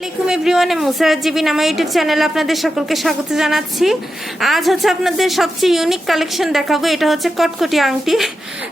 আসসালামাইকুম এভরিওয়ান মুসারাত জিবিন আমার ইউটিউব চ্যানেলে আপনাদের সকলকে স্বাগত জানাচ্ছি। আজ হচ্ছে আপনাদের সবচেয়ে ইউনিক কালেকশন দেখাবো এটা হচ্ছে কটকটি আংটি।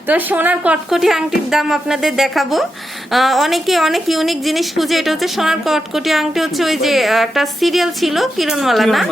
তো সোনার কটকটি আংটির দাম আপনাদের দেখাবো। অনেকে অনেক ইউনিক জিনিস খুঁজে এটা হচ্ছে সোনার কটকটি আংটি হচ্ছে ওই যে একটা সিরিয়াল ছিল কিরণমালা না?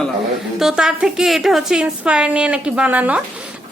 তো তার থেকে এটা হচ্ছে ইন্সপায়ার নিয়ে নাকি বানানো।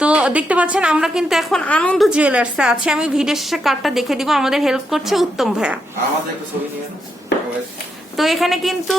তো দেখতে পাচ্ছেন আমরা কিন্তু এখন আনন্দ জুয়েলার্সে আছি। আমি ভিডিও শেষে কার্ডটা দেখে দিব আমাদের হেল্প করছে উত্তম ভাইয়া। আমাদের একটা ছবি নিয়ে নাও। তো এখানে কিন্তু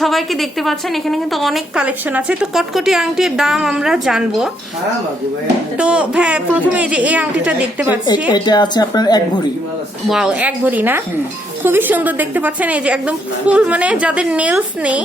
সবাইকে দেখতে পাচ্ছেন এখানে কিন্তু অনেক কালেকশন আছে। তো কটকটি আংটির দাম আমরা জানব। তো ভাই প্রথমে যে এই আংটিটা দেখতে পাচ্ছি। এটা আছে আপনার এক ভরি। ওয়াও এক ভরি না? খুবই সুন্দর দেখতে পাচ্ছেন এই যে একদম ফুল মানে যাদের নেলস নেই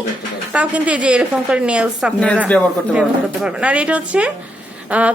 তাও কিন্তু এই যে এরকম করে নেলস আপনারা ব্যবহার করতে পারবেন। আর এটা হচ্ছে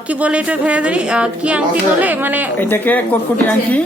কি বলে এটা ভাইয়া জানি কি আংটি বলে? মানে এটাকে কটকটি আংটি।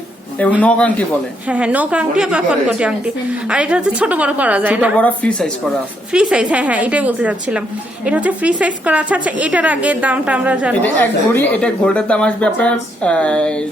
এবং নখ আংটি বলে। হ্যাঁ হ্যাঁ নৌকা আংটি বা কটকটি আংটি। আর এটা হচ্ছে ছোট বড় করা যায় ছোট বড় ফ্রি সাইজ করা আছে। ফ্রি সাইজ হ্যাঁ হ্যাঁ এটাই বলতে চাচ্ছিলাম। এটা হচ্ছে ফ্রি সাইজ করা আছে। আচ্ছা এটার আগে দামটা আমরা জানব। এটা এক ভরি এটা গোল্ডের দাম আসবে আপনার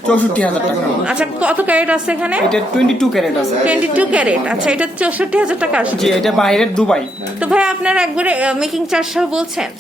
চৌষট্টি হাজার টাকা। আচ্ছা কত ক্যারেট আছে এখানে? এটা টোয়েন্টি টু ক্যারেট আছে। Twenty two carat. আচ্ছা এটা চৌষট্টি হাজার টাকা আসবে। জি এটা বাইরের দুবাই। তো ভাই আপনারা একবারে মেকিং চার্জ সহ বলছেন?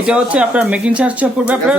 এটা হচ্ছে আপনার মেকিং চার্জ পড়বে আপনার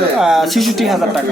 ছেষট্টি হাজার টাকা।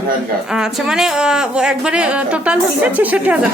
আচ্ছা মানে আহ, একবারে টোটাল হচ্ছে ছেষট্টি হাজার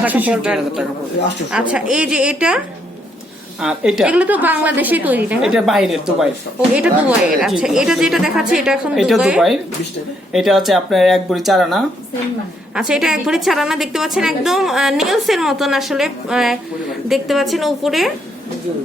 টাকা পড়বে আচ্ছা এই যে এটা আর এটা। এগুলো তো বাংলাদেশে তৈরি না? এটা বাইরের দুবাই। ও এটা আচ্ছা এটা যেটা দেখাচ্ছে এটা এখন এটা দুবাই। এটা হচ্ছে আপনার এক বড়ি চারানা। আচ্ছা এটা এক একবারে চারানা দেখতে পাচ্ছেন একদম নেলস এর মতন আসলে দেখতে পাচ্ছেন উপরে।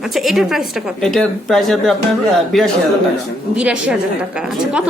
আচ্ছা এটার প্রাইসটা কত? এটার প্রাইস হবে আপনার বিরাশি হাজার টাকা। বিরাশি হাজার টাকা। আচ্ছা কত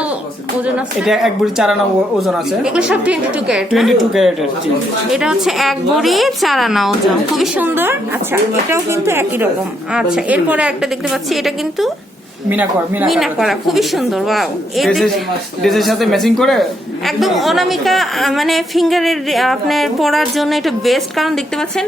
ওজন আছে? এটা এক বড়ি চার আনা ওজন আছে। এগুলো সব twenty two carat twenty two ক্যারেটের এটা হচ্ছে এক বড়ি চার আনা ওজন। খুবই সুন্দর। আচ্ছা এটাও কিন্তু একই রকম। আচ্ছা এরপরে একটা দেখতে পাচ্ছি এটা কিন্তু মিনা কর মিনা করা খুবই সুন্দর ওয়াও ড্রেসের সাথে ম্যাচিং করে? একদম অনামিকা মানে ফিঙ্গারের আপনার পরার জন্য এটা বেস্ট কারণ দেখতে পাচ্ছেন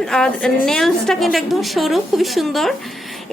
নেলসটা কিন্তু একদম সরু খুবই সুন্দর।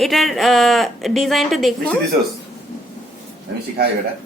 এটার ডিজাইনটা দেখুন।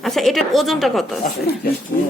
আচ্ছা এটার ওজনটা কত আছে?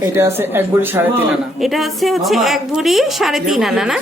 এটা আছে এক ভরি সাড়ে তিন আনা। এটা হচ্ছে হচ্ছে এক ভরি সাড়ে তিন আনা না?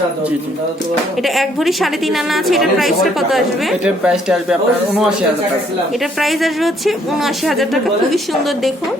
এটা এক ভরি সাড়ে তিন আনা আছে এটার প্রাইসটা কত আসবে? এটার প্রাইসটা আসবে আপনার উনআশি হাজার টাকা। এটার প্রাইস আসবে হচ্ছে উনআশি হাজার টাকা। খুবই সুন্দর দেখুন।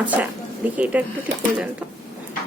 আচ্ছা দেখি এটা একটু ঠিক করে দেন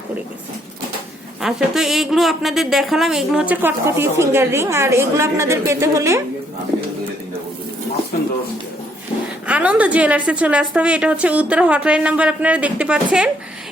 করে গেছে। আচ্ছা তো এইগুলো আপনাদের দেখালাম। এগুলো হচ্ছে কটকটি ফিঙ্গার রিং আর এগুলো আপনাদের পেতে হলে আনন্দ জুয়েলার্সে চলে আসতে হবে। এটা হচ্ছে উত্তরা হটলাইন নাম্বার আপনারা দেখতে পাচ্ছেন।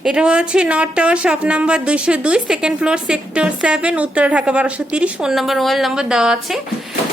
এটা হচ্ছে নর্থ টাওয়ার শপ নাম্বার দুইশো দুই second floor sector seven Uttara Dhaka বারোশো তিরিশ ফোন নাম্বার মোবাইল নাম্বার দেওয়া আছে।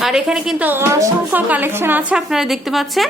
আর এখানে কিন্তু অসংখ্য কালেকশন আছে, আপনারা দেখতে পাচ্ছেন।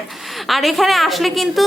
আর এখানে আসলে কিন্তু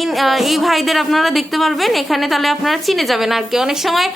ইন এই ভাইদের আপনারা দেখতে পারবেন। এখানে তাহলে আপনারা চিনে যাবেন আর কি। অনেক সময়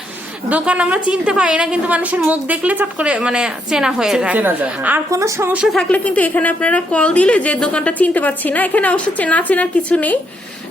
দোকান আমরা চিনতে পারি না কিন্তু মানুষের মুখ দেখলে চট করে মানে চেনা হয়ে যায়। হ্যাঁ। আর কোনো সমস্যা থাকলে কিন্তু এখানে আপনারা কল দিলে যে দোকানটা চিনতে পারছি না এখানে অবশ্য চেনা চেনার কিছু নেই।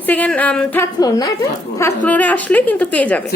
সেকেন্ড থার্ড ফ্লোর না এটা? থার্ড ফ্লোরে আসলে কিন্তু পেয়ে যাবে।